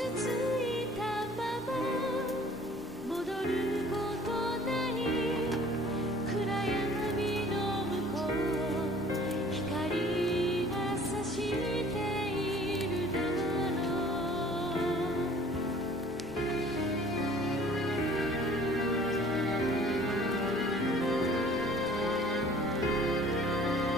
to